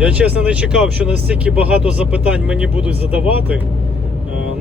Я чесно не чекав, що настільки багато запитань мені будуть задавати. Е,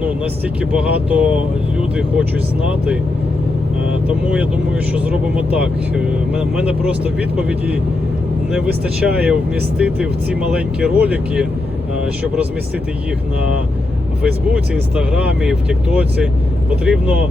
Ну, настільки багато люди хочуть знати. Е, Тому я думаю, що зробимо так. Е, ме- мене просто відповіді не вистачає вмістити в ці маленькі ролики, е, щоб розмістити їх на Фейсбуці, Інстаграмі, в Тіктоці. Потрібно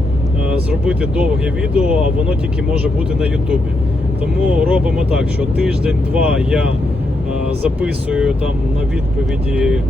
е, зробити довге відео, а воно тільки може бути на Ютубі. Тому робимо так, що тиждень-два я е, записую там на відповіді е,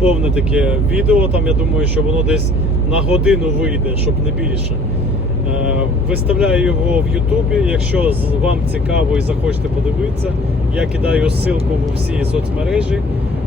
повне таке відео. Там я думаю, що воно десь на годину вийде, щоб не більше. Е, Виставляю його в Ютубі. Якщо вам цікаво і захочете подивитися, я кидаю ссылку в усі соцмережі.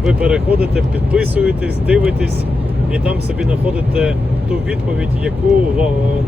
Ви переходите, підписуєтесь, дивитесь і там собі знаходите ту відповідь, яку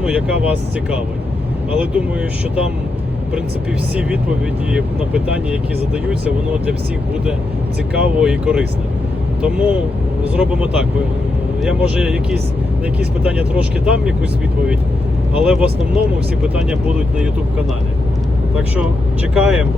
ну, яка вас цікавить. Але думаю, що там, принципі, всі відповіді на питання, які задаються, воно для всіх буде цікаво і корисне. Тому зробимо так. Я може якісь на якісь питання трошки дам якусь відповідь, але в основному всі питання будуть на YouTube каналі. Так що чекаємо.